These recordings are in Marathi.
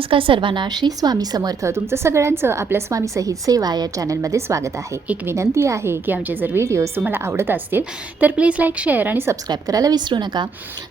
नमस्कार सर्वांना. श्री स्वामी समर्थ. तुमचं सगळ्यांचं आपल्या स्वामी सहित सेवा या चॅनलमध्ये स्वागत आहे. एक विनंती आहे की आमचे जर व्हिडिओज तुम्हाला आवडत असतील तर प्लीज लाईक शेअर आणि सबस्क्राईब करायला विसरू नका.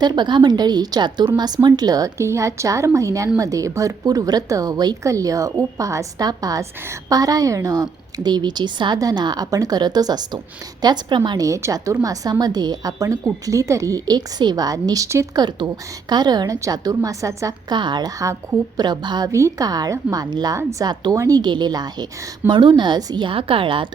तर बघा मंडळी चातुर्मास म्हटलं की ह्या चार महिन्यांमध्ये भरपूर व्रत वैकल्य उपास तापास पारायणं देवीची साधना आपण करतच असतो. त्याचप्रमाणे चातुर्मासामध्ये आपण कुठली तरी एक सेवा निश्चित करतो. कारण चातुर्मासाचा काळ हा खूप प्रभावी काळ मानला जातो आणि गेलेला आहे. म्हणूनच या काळात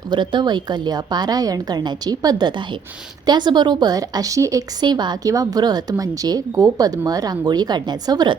व्रतवैकल्य पारायण करण्याची पद्धत आहे. त्याचबरोबर अशी एक सेवा किंवा व्रत म्हणजे गोपद्म रांगोळी काढण्याचं व्रत.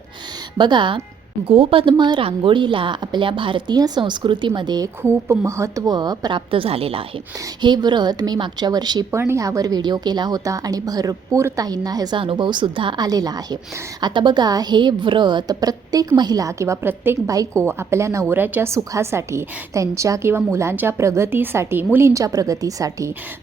बघा गोपद्म रांगोळीला आपल्या भारतीय संस्कृतीमध्ये खूप महत्त्व प्राप्त झालेलं आहे. हे व्रत मी मागच्या वर्षी पण ह्यावर व्हिडिओ केला होता आणि भरपूर ताईंना ह्याचा अनुभवसुद्धा आलेला आहे. आता बघा हे व्रत प्रत्येक महिला किंवा प्रत्येक बायको आपल्या नवऱ्याच्या सुखासाठी त्यांच्या किंवा मुलांच्या प्रगतीसाठी मुलींच्या प्रगतीसाठी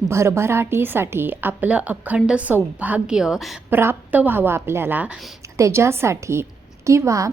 भरभराटीसाठी आपलं अखंड सौभाग्य प्राप्त व्हावं आपल्याला. त्याच्यासाठी किंवा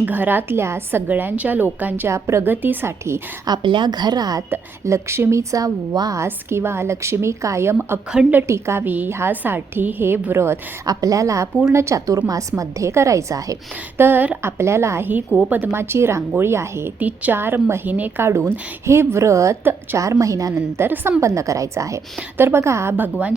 घरातल्या सगळ्यांच्या लोकांच्या प्रगतीसाठी आपल्या घरात लक्ष्मीचा वास किंवा लक्ष्मी कायम अखंड टिकावी ह्यासाठी हे व्रत आपल्याला पूर्ण चातुर्मासमध्ये करायचं आहे. तर आपल्याला ही गोपद्माची रांगोळी आहे ती चार महिने काढून हे व्रत चार महिन्यानंतर संपन्न करायचं आहे. तर बघा भगवान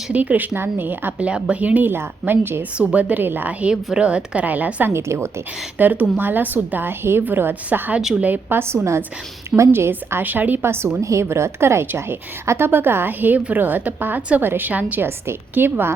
श्रीकृष्णांनी आपल्या बहिणीला म्हणजे सुभद्रेला हे व्रत करायला सांगितले होते. तर तुम्हाला सुद्धा हे व्रत सहा जुलैपासूनच म्हणजेच आषाढीपासून हे व्रत करायचे आहे. आता बघा हे व्रत पाच वर्षांचे असते किंवा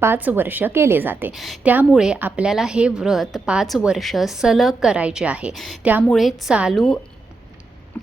पाच वर्ष केले जाते. त्यामुळे आपल्याला हे व्रत पाच वर्ष सलग करायचे आहे. त्यामुळे चालू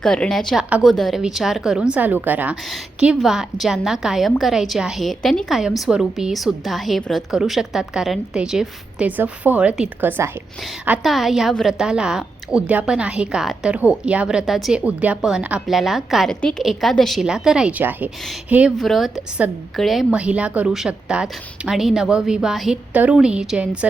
करण्याच्या अगोदर विचार करून चालू करा. किंवा ज्यांना कायम करायचे आहे त्यांनी कायमस्वरूपी सुद्धा हे व्रत करू शकतात कारण त्याचे त्याचं फळ तितकंच आहे. आता या व्रताला उद्यापन आहे का? तर हो या व्रताचे उद्यापन आपल्याला कार्तिक एकादशीला करायचे आहे. हे व्रत सगळे महिला करू शकतात आणि नवविवाहित तरुणी ज्यांचं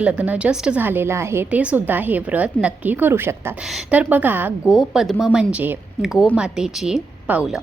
लग्न जस्ट झालेलं आहे ते सुद्धा हे व्रत नक्की करू शकतात. तर बघा गोपद्म म्हणजे गोमातेची पावलं.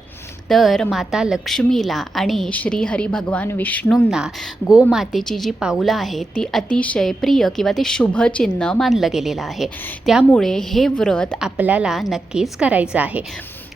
तर माता लक्ष्मीला आणि श्रीहरी भगवान विष्णूंना गोमातेची जी पावलं आहे ती अतिशय प्रिय किंवा ते शुभचिन्ह मानलं गेलेलं आहे. त्यामुळे हे व्रत आपल्याला नक्कीच करायचं आहे.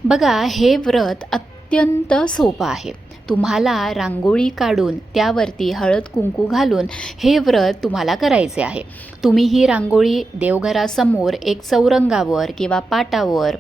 बघा हे व्रत अत्यंत सोपं आहे. तुम्हाला रांगोळी काढून त्यावरती हळद कुंकू घालून हे व्रत तुम्हाला करायचे आहे. तुम्ही ही रांगोळी देवघरासमोर एक चौरंगावर किंवा पाटावर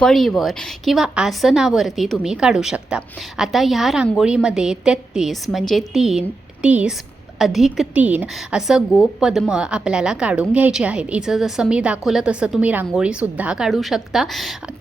फळीवर किंवा आसनावरती तुम्ही काढू शकता. आता ह्या रांगोळीमध्ये तेहतीस म्हणजे तीन तीस अधिक तीन असं गोपद्म आपल्याला काढून घ्यायचे आहेत. हिचं जसं मी दाखवलं तसं तुम्ही रांगोळीसुद्धा काढू शकता.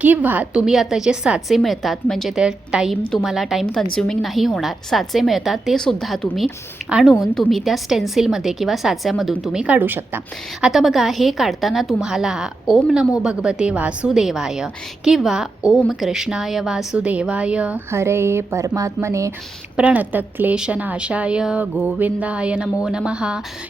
किंवा तुम्ही आता जे साचे मिळतात म्हणजे ते टाईम तुम्हाला टाईम कन्झ्युमिंग नाही होणार साचे मिळतात ते सुद्धा तुम्ही आणून तुम्ही त्या स्टेन्सिलमध्ये किंवा साच्यामधून तुम्ही काढू शकता. आता बघा हे काढताना तुम्हाला ओम नमो भगवते वासुदेवाय किंवा ओम कृष्णाय वासुदेवाय हरे परमात्मने प्रणत क्लेशनाशाय गोविंदाय नमो नमः.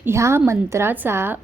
ह्या मंत्राचा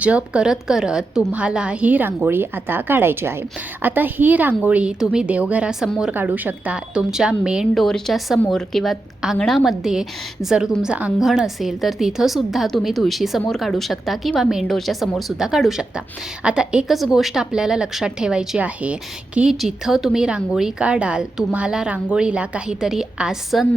जप करत करत तुम्हाला ही रांगोळी आता काढायची आहे. आता ही रांगोळी तुम्ही देवघरासमोर काढू शकता. तुमच्या मेन डोअरच्या समोर किंवा अंगणामध्ये जर तुमचं अंगण असेल तर तिथंसुद्धा तुम्ही तुळशीसमोर काढू शकता किंवा मेन डोअरच्या समोरसुद्धा काढू शकता. आता एकच गोष्ट आपल्याला लक्षात ठेवायची आहे की जिथं तुम्ही रांगोळी काढाल तुम्हाला रांगोळीला काहीतरी आसन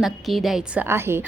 नक्की द्यायचं आहे.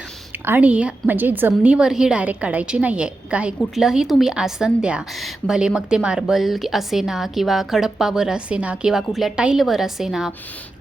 आणि म्हणजे जमिनीवरही डायरेक्ट काढायची नाही आहे काही कुठलंही तुम्ही आसन द्या. भले मग ते मार्बल असे ना किंवा खडप्पावर असे ना किंवा कुठल्या टाईलवर असे ना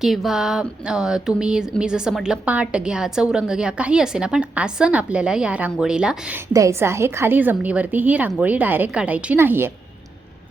किंवा तुम्ही मी जसं म्हटलं पाट घ्या चौरंग घ्या काही असे ना पण आसन आपल्याला या रांगोळीला द्यायचं आहे. खाली जमिनीवरती ही रांगोळी डायरेक्ट काढायची नाही आहे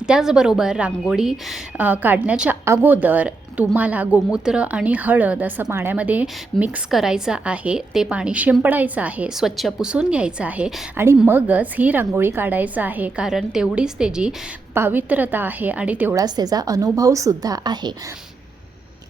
त्याचबरोबर रांगोळी काढण्याच्या अगोदर तुम्हाला गोमूत्र आणि हळद असं पाण्यामध्ये मिक्स करायचं आहे ते पाणी शिंपडायचं आहे स्वच्छ पुसून घ्यायचं आहे आणि मगच ही रांगोळी काढायचं आहे. कारण तेवढीच त्याची पावित्रता आहे आणि तेवढाच त्याचा अनुभवसुद्धा आहे.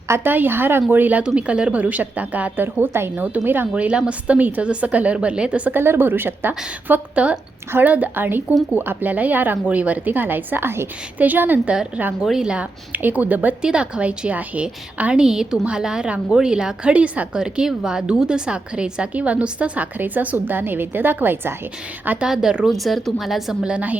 आता ह्या रांगोळीला तुम्ही कलर भरू शकता का? तर हो ताईनो तुम्ही रांगोळीला मस्त मी इथं जसं कलर भरले तसं कलर भरू शकता. फक्त हळद आणि कुंकू आपल्याला या रांगोळीवरती घालायचं आहे. त्याच्यानंतर रांगोळीला एक उदबत्ती दाखवायची आहे आणि तुम्हाला रांगोळीला खडी साखर किंवा दूध साखरेचा किंवा नुसतं साखरेचा सुद्धा नैवेद्य दाखवायचा आहे. आता दररोज जर तुम्हाला जमलं नाही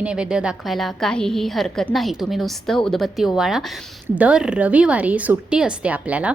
नैवेद्य दाखवायला काहीही हरकत नाही तुम्ही नुसतं उदबत्ती ओवाळा. दर रविवारी सुट्टी असते आपल्याला.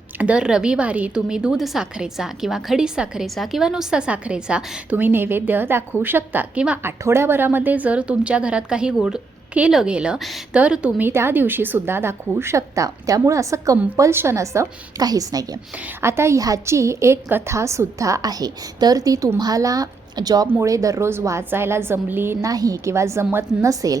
दर रविवारी तुम्ही दूध साखरेचा किंवा खडी साखरेचा किंवा नुसता साखरेचा तुम्ही नैवेद्य दाखवू शकता. किंवा आठवड्याभरामध्ये जर तुमच्या घरात काही गोड केलं गेलं तर तुम्ही त्या दिवशीसुद्धा दाखवू शकता. त्यामुळं असं कंपल्शन असं काहीच नाही आहे आता ह्याची एक कथासुद्धा आहे. तर ती तुम्हाला जॉबमुळे दररोज वाचायला जमली नाही किंवा जमत नसेल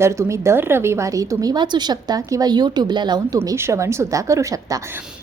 तर तुम्ही दर रविवारी तुम्ही वाचू शकता किंवा यूट्यूबला लावून तुम्ही श्रवणसुद्धा करू शकता.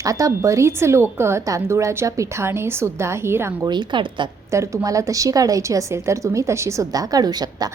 आता बरीच लोक तांदूळाच्या पिठाने सुद्धा ही रांगोळी काढतात. तर तुम्हाला तशी काढायची असेल तर तुम्ही तशीसुद्धा काढू शकता.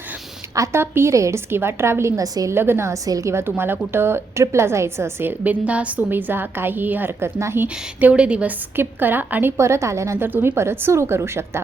आता पिरियड्स किंवा ट्रॅव्हलिंग असेल लग्न असेल किंवा तुम्हाला कुठं ट्रिपला जायचं असेल बिंदास तुम्ही जा काही हरकत नाही. तेवढे दिवस स्किप करा आणि परत आल्यानंतर तुम्ही परत सुरू करू शकता.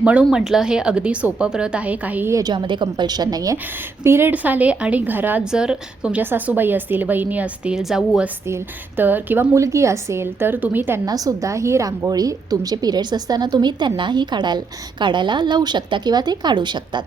म्हणून म्हटलं हे अगदी सोपं व्रत आहे. काहीही याच्यामध्ये कंपल्शन नाही आहे पिरियड्स आले आणि घरात जर तुमच्या सासूबाई असतील बहिणी असतील जाऊ असतील तर किंवा मुलगी असेल तर तुम्ही त्यांनासुद्धा ही रांगोळी तुमचे पिरियड्स असताना तुम्ही त्यांना ही काढायला काढायला लावू शकता किंवा ते काढू शकतात.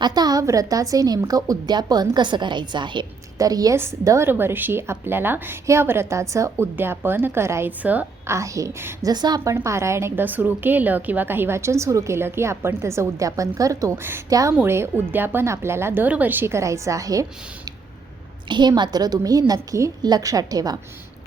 आता व्रताचे नेमकं उद्यापन कसं करायचं आहे? तर येस दरवर्षी आपल्याला ह्या व्रताचं उद्यापन करायचं आहे. जसं आपण पारायण एकदा सुरू केलं किंवा काही वाचन सुरू केलं की आपण त्याचं उद्यापन करतो त्यामुळे उद्यापन आपल्याला दरवर्षी करायचं आहे. हे मात्र तुम्ही नक्की लक्षात ठेवा.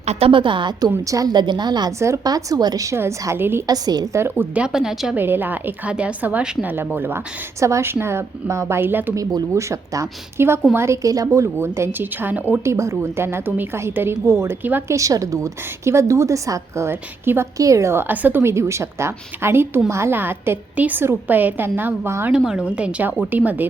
आता बघा तुमच्या लग्नाला जर पाच वर्ष झालेली असेल तर उद्यापनाच्या वेळेला एखाद्या सवाष्णाला बोलवा. सवाष्ण बाईला तुम्ही बोलवू शकता किंवा कुमारिकेला बोलवून त्यांची छान ओटी भरून त्यांना तुम्ही काहीतरी गोड किंवा केशर दूध किंवा दूध साखर किंवा केळं असं तुम्ही देऊ शकता. आणि तुम्हाला तेहतीस रुपये त्यांना वाण म्हणून त्यांच्या ओटीमध्ये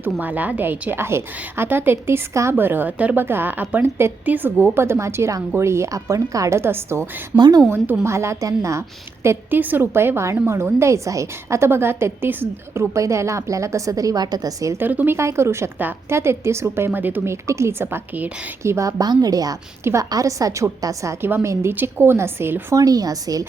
तुम्हाला द्यायचे आहेत. आता तेहतीस का बरं? तर बघा आपण तेहतीस गोपद्माची रांगोळी आपण काढत असतो. म्हणून तुम्हाला त्यांना तेहतीस रुपये वाण म्हणून द्यायचं आहे. आता बघा तेहतीस रुपये द्यायला आपल्याला कसं तरी वाटत असेल तर तुम्ही काय करू शकता? त्या तेहतीस रुपयेमध्ये तुम्ही एक टिकलीचं पाकिट किंवा बांगड्या किंवा आरसा छोटासा किंवा मेहंदीची कोन असेल फणी असेल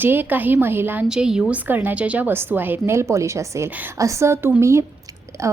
जे काही महिलांचे यूज करण्याच्या ज्या वस्तू आहेत नेल पॉलिश असेल असं तुम्ही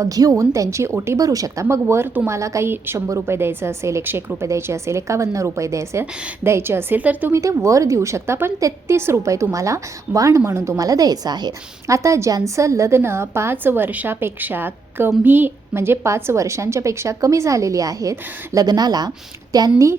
घेऊन त्यांची ओटी भरू शकता. मग वर तुम्हाला काही शंभर रुपये द्यायचं असेल एकशे एक रुपये द्यायचे असेल एकावन्न रुपये द्यायचे द्यायचे असेल तर तुम्ही ते वर देऊ शकता. पण तेहतीस रुपये तुम्हाला वाण म्हणून तुम्हाला द्यायचं आहे. आता ज्यांचं लग्न पाच वर्षापेक्षा कमी म्हणजे पाच वर्षांच्यापेक्षा कमी झालेली आहेत लग्नाला त्यांनी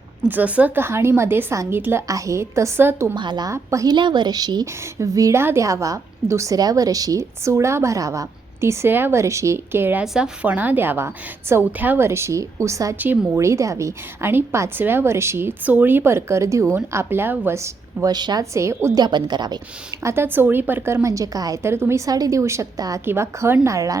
जसं कहाणीमध्ये सांगितलं आहे तसं तुम्हाला पहिल्या वर्षी विडा द्यावा दुसऱ्या वर्षी चुडा भरावा. तिसऱ्या वर्षी केळ्याचा फणा द्यावा चौथ्या वर्षी उसाची मोळी द्यावी आणि पाचव्या वर्षी चोळी परकर देऊन आपल्या वस वशाचे उद्यापन करावे. आता चोळी परकर म्हणजे काय? तर तुम्ही साडी देऊ शकता किंवा खण नारळा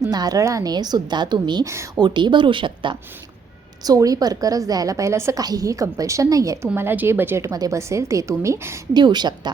नारळाने सुद्धा तुम्ही ओटी भरू शकता. चोळी परकरच द्यायला पाहिजे असं काहीही कंपल्शन नाही आहे तुम्हाला जे बजेटमध्ये बसेल ते तुम्ही देऊ शकता.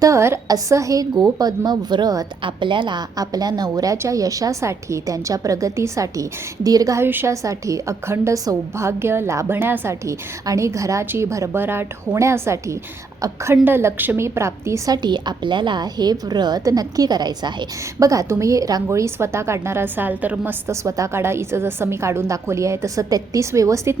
तर असं हे गोपद्म व्रत आपल्याला आपल्या नवऱ्याच्या यशासाठी त्यांच्या प्रगतीसाठी दीर्घायुष्यासाठी अखंड सौभाग्य लाभण्यासाठी आणि घराची भरभराट होण्यासाठी अखंड लक्ष्मी प्राप्तीसाठी आपल्याला हे व्रत नक्की करायचं आहे. बघा तुम्ही रांगोळी स्वतः काढणार असाल तर मस्त स्वतः काढा. हिचं जसं मी काढून दाखवली आहे तसं तेहतीस व्यवस्थित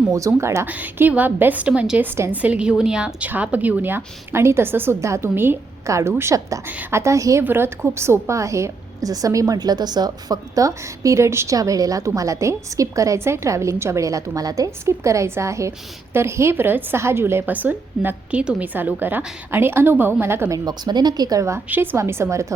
मोजून काढा किंवा बेस्ट म्हणजे स्टेन्सिल घेऊन या छाप घेऊन या आणि तसंसुद्धा तुम्ही काढू शकता. आता हे व्रत खूप सोपं आहे. जसं मी म्हटलं तसं फक्त पिरियड्सच्या वेळेला तुम्हाला ते स्किप करायचं आहे. ट्रॅव्हलिंगच्या वेळेला तुम्हाला ते स्किप करायचं आहे. तर हे व्रत सहा जुलैपासून नक्की तुम्ही चालू करा आणि अनुभव मला कमेंट बॉक्समध्ये नक्की कळवा. श्री स्वामी समर्थ.